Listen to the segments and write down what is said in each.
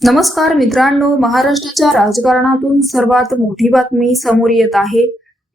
नमस्कार मित्रांनो महाराष्ट्राच्या राजकारणातून सर्वात मोठी बातमी समोर येत आहे.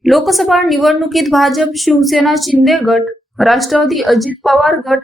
लोकसभा निवडणुकीत भाजप शिवसेना शिंदे गट राष्ट्रवादी अजित पवार गट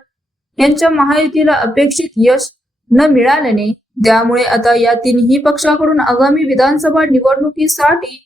यांच्या महायुतीला अपेक्षित यश न मिळाल्याने त्यामुळे आता या तिन्ही पक्षाकडून आगामी विधानसभा निवडणुकीसाठी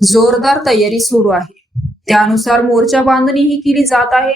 जोरदार तयारी सुरू आहे. त्यानुसार मोर्चा बांधणीही केली जात आहे.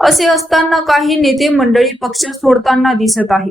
असे असताना काही नेते मंडळी पक्ष सोडताना दिसत आहे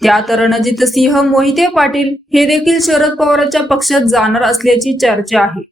त्यात रणजितसिंह मोहिते पाटील हे देखील शरद पवारांच्या पक्षात जाणार असल्याची चर्चा आहे.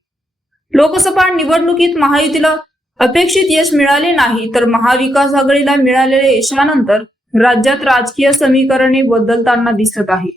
लोकसभा निवडणुकीत महायुतीला अपेक्षित यश मिळाले नाही तर महाविकास आघाडीला मिळालेल्या यशानंतर राज्यात राजकीय समीकरणे बदलताना दिसत आहे.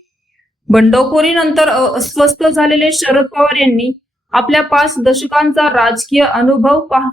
बंडखोरीनंतर अस्वस्थ झालेले शरद पवार यांनी आपल्या पाच दशकांचा राजकीय अनुभव पहा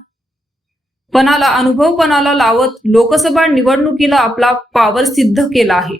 पणाला अनुभवपणाला लावत लोकसभा निवडणुकीला आपला पावर सिद्ध केला आहे.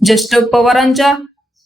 ज्येष्ठ पवारांच्या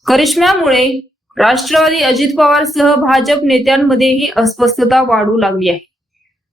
करिश्म्यामुळे राष्ट्रवादी अजित पवार सह भाजप नेत्यांमध्येही अस्वस्थता वाढू लागली आहे.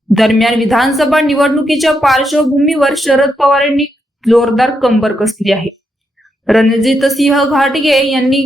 दरम्यान विधानसभा निवडणुकीच्या पार्श्वभूमीवर शरद पवार यांनी जोरदार कंबर कसली आहे. रणजितसिंह घाटगे यांनी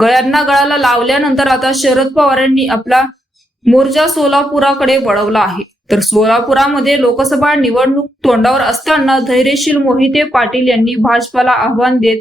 गळ्यांना गळाला लावल्यानंतर आता शरद पवारांनी आपला मोर्चा सोलापुराकडे वळवला आहे. तर सोलापुरामध्ये लोकसभा निवडणूक तोंडावर असताना धैर्यशील मोहिते पाटील यांनी भाजपाला आव्हान देत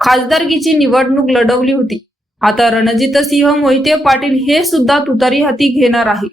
खासदारकीची निवडणूक लढवली होती. आता रणजितसिंह मोहिते पाटील हे सुद्धा तुतारी हाती घेणार आहे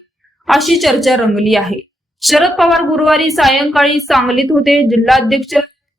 अशी चर्चा रंगली आहे. शरद पवार गुरुवारी सायंकाळी सांगलीत होते. जिल्हाध्यक्ष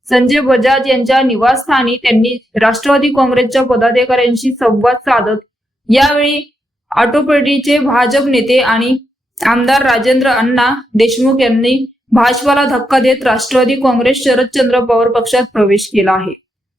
संजय बजाज यांच्या निवासस्थानी त्यांनी राष्ट्रवादी काँग्रेसच्या पदाधिकाऱ्यांशी संवाद साधत यावेळी आटोपेटीचे भाजप नेते आणि आमदार राजेंद्र अण्णा देशमुख यांनी भाजपाला धक्का देत राष्ट्रवादी काँग्रेस शरदचंद्र पवार पक्षात प्रवेश केला आहे.